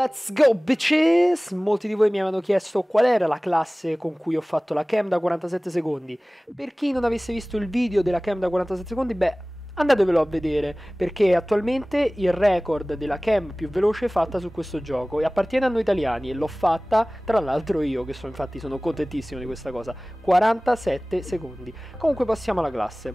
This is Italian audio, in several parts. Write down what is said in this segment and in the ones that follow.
Let's go bitches! Molti di voi mi avevano chiesto qual era la classe con cui ho fatto la cam da 47 secondi. Per chi non avesse visto il video della cam da 47 secondi, beh, andatevelo a vedere, perché attualmente il record della cam più veloce è fatta su questo gioco e appartiene a noi italiani e l'ho fatta, tra l'altro io, che sono infatti sono contentissimo di questa cosa, 47 secondi. Comunque passiamo alla classe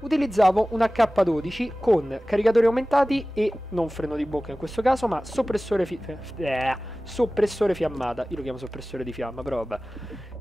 utilizzavo un H12 con caricatori aumentati e non freno di bocca in questo caso, ma soppressore, fi- eh, soppressore fiammata. Io lo chiamo soppressore di fiamma, però vabbè.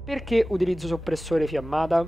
Perché utilizzo soppressore fiammata?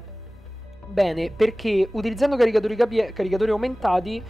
Bene, perché utilizzando caricatori, caricatori aumentati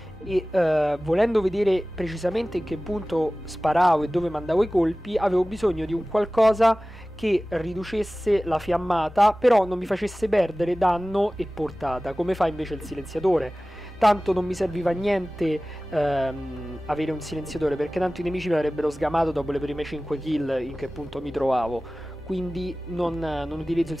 e uh, volendo vedere precisamente in che punto sparavo e dove mandavo i colpi, avevo bisogno di un qualcosa che riducesse la fiammata, però non mi facesse perdere danno e portata, come fa invece il silenziatore. Tanto non mi serviva niente ehm, avere un silenziatore, perché tanto i nemici mi avrebbero sgamato dopo le prime 5 kill in che punto mi trovavo quindi non, non, utilizzo il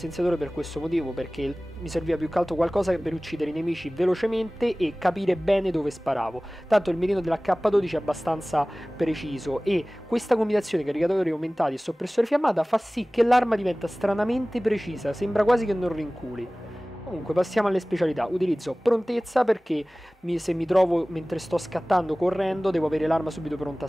senziatore per questo motivo, perché mi serviva più che altro qualcosa per uccidere i nemici velocemente e capire bene dove sparavo. Tanto il mirino dell'H12 è abbastanza preciso e questa combinazione caricatori aumentati e soppressore fiammata fa sì che l'arma diventa stranamente precisa, sembra quasi che non rinculi. Comunque passiamo alle specialità. Utilizzo prontezza perché mi, se mi trovo mentre sto scattando correndo devo avere l'arma subito pronta a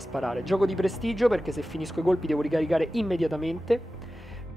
sparare. Gioco di prestigio perché se finisco i colpi devo ricaricare immediatamente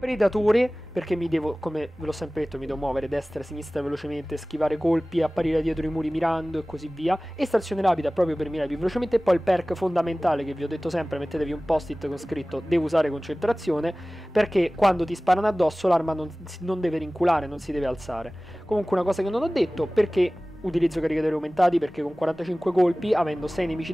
Predatore, perché mi devo, come ve l'ho sempre detto, mi devo muovere destra e sinistra velocemente, schivare colpi, apparire dietro i muri mirando e così via. Estrazione rapida proprio per mirare più velocemente. E poi il perk fondamentale che vi ho detto sempre, mettetevi un post-it con scritto devo usare concentrazione, perché quando ti sparano addosso l'arma non, non deve rinculare, non si deve alzare. Comunque una cosa che non ho detto, perché utilizzo caricatori aumentati perché con 45 colpi, avendo 6 nemici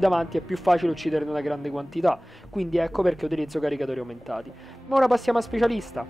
davanti, è più facile uccidere in una grande quantità. Quindi ecco perché utilizzo caricatori aumentati. Ma ora passiamo a specialista.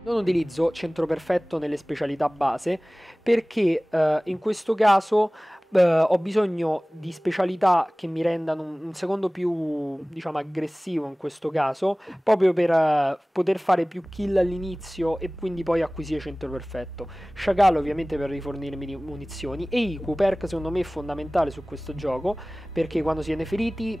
Non utilizzo centro perfetto nelle specialità base perché eh, in questo caso Uh, ho bisogno di specialità che mi rendano un, un, secondo più, diciamo, aggressivo in questo caso, proprio per uh, poter fare più kill all'inizio e quindi poi acquisire centro perfetto. Shakal ovviamente per rifornirmi munizioni e Iku perk secondo me è fondamentale su questo gioco perché quando si viene feriti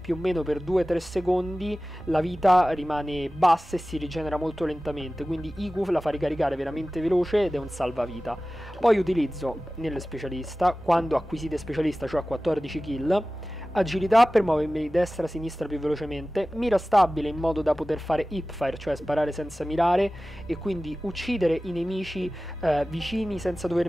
più o meno per 2-3 secondi la vita rimane bassa e si rigenera molto lentamente, quindi Iku la fa ricaricare veramente veloce ed è un salvavita. Poi utilizzo nelle specialista quando acquisite agile specialista, cioè 14 kill, agilità per muovermi di destra a sinistra più velocemente, mira stabile in modo da poter fare hipfire, cioè sparare senza mirare e quindi uccidere i nemici eh, vicini senza dover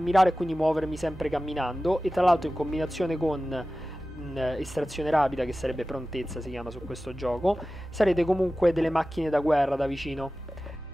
mirare e quindi muovermi sempre camminando. E tra l'altro in combinazione con mm, estrazione rapida che sarebbe prontezza si chiama su questo gioco sarete comunque delle macchine da guerra da vicino.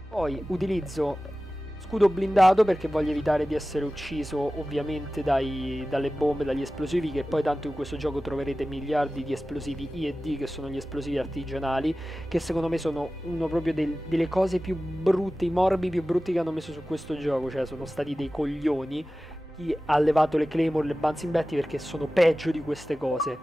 Poi utilizzo Scudo blindato perché voglio evitare di essere ucciso ovviamente dai, dalle bombe, dagli esplosivi che poi tanto in questo gioco troverete miliardi di esplosivi I e D che sono gli esplosivi artigianali che secondo me sono uno proprio del, delle cose più brutte, i morbi più brutti che hanno messo su questo gioco, cioè sono stati dei coglioni chi ha levato le Claymore, le Bouncing Betty perché sono peggio di queste cose.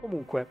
Comunque,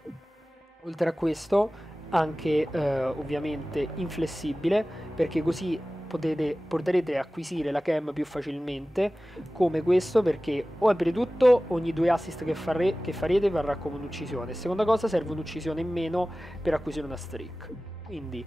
oltre a questo, anche eh, ovviamente inflessibile perché così potete, potrete acquisire la cam più facilmente come questo perché oltretutto ogni due assist che, fare, che farete varrà come un'uccisione. Seconda cosa serve un'uccisione in meno per acquisire una streak. Quindi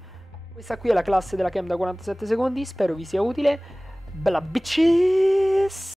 questa qui è la classe della cam da 47 secondi spero vi sia utile. Bella bitches